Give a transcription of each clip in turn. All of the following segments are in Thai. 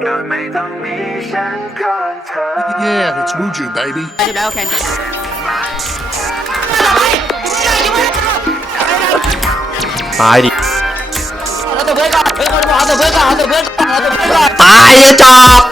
ไม่ต้องมีฉันข้างเธอ Yeah, it's Muju, baby. แล้วแคนตายดิ เอาตัวเพื่อนก่อนเฮ้ยคนบอกเอาตัวเพื่อนก่อนเอาตัวเพื่อนก่อนเอาตัวเพื่อนก่อนตายไอ้จอก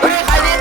เฮ้ยใครเนี่ย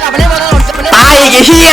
จับมาเล่นบนถนนจับมาเล่นตายอีกไอ้เหี้ย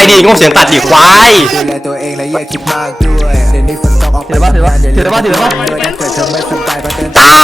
ายดิงงเสียงตัดดิควาย ดูแลตัวเองและอย่าคิดมากด้วยเดี๋ยวนี้ฝนตกออกไปทำงานอย่าลืมด้วยถ้าเกิดเธอไม่สบายเพราะเดินตา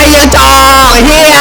ยไอ้จอกไอ้เหี้ย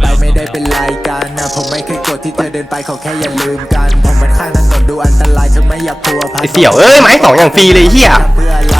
ไปไม่ได้เป็นรายการนะผมไม่เคยกดที่เธอเดินไปเขาแค่อย่าลืมกัน ผมมันข้างถนนดูอันตรายเธอไม่อยากพัวพันไอ้เสี่ยวเอ้ยไม้สองอย่างฟรีเลยไอ้เหี้ยทำเพื่ออะไร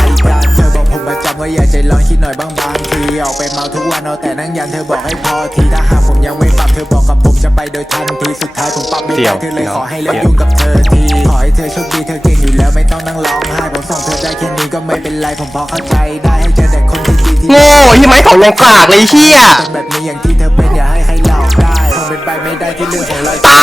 ว่าอย่าใจร้อนคิดหน่อยบ้างบางทีออกไปเมาทุกวันเอาแต่นั่งยันเธอบอกให้พอทีถ้าหากผมยังไม่ปรับเธอบอกกับผมจะไปโดยทันทีสุดท้ายผมปรับไม่ได้เธอเลยขอให้เลิกยุ่งกับเธอทีขอให้เธอโชคดีเธอเก่งอยู่แล้วไม่ต้องนั่งร้องไห้ผมส่งเธอได้แค่นี้ก็ไม่เป็นไรผมพอเข้าใจได้ให้เจอแต่คนที่ดีที่โง่ไอ้ไม้สองอย่างกากเลยไอ้เหี้ยเป็นแบบนี้อย่างที่เธอเป็นอย่าให้ใครหลอกได้คงเป็นไปไม่ได้ที่เรื่องของเราตา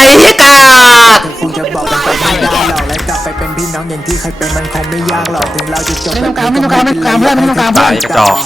ยไอ้เหี้ยกา องอย่างที่เคยเป็นมันคงไม่ยากหรอกถึงเราจะจบไม่ต้องการไม่ต้องการไม่ต้องการเพื่อนไม่ต้องการเพื่ตาอยนไอ้จอก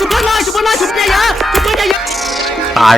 ชุบเพื่อนหน่อยชุบเพื่อนหน่อยชุบเพื่อนหน่อยชุบเพื่อนเยอะชุบเพื่อนเยอะตาย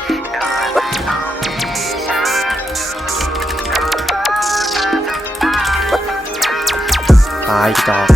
ตายไอ้จอก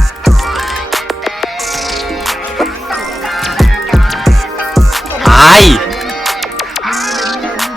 ตาย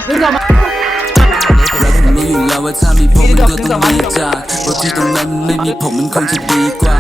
รู้อยู่แล้ว ว่าถ้ามีผมมันก็ต้องมีจากเพราะที่ตรงนั้นไม่มีผมมันคงจะดีกว่า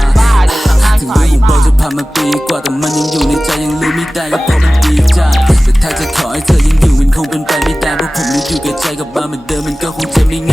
ถึงเรื่องของเราจะผ่านมาปีกว่าแต่มันยังอยู่ในใจยังลืมไม่ได้ก็เพราะมันดีจัดแต่ถ้าจะขอให้เธอยังอยู่มันคงเป็นไปไม่ได้เพราะผมยังอยู่กับใจกับบ้านเหมือนเดิมมันก็คงจะไม่ง่าย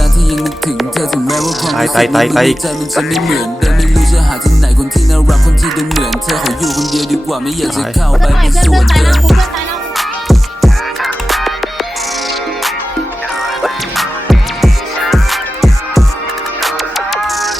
ลาที่ยังนึกถึงเธอถึงแม้ว่าความรู้สึกมันในใจมันจะไม่เหมือนเดิมไม่รู้จะหาที่ไหนคนที่น่ารักคนที่ดูเหมือนเธอขออยู่คนเดียวดีกว่าไม่อยากจะเข้าไปเป็นส่วนเดิม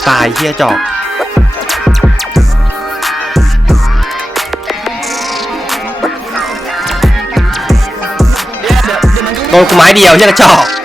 ตายเหี้ยจอกโดนกูไม้เดียวเหี้ยกระจอก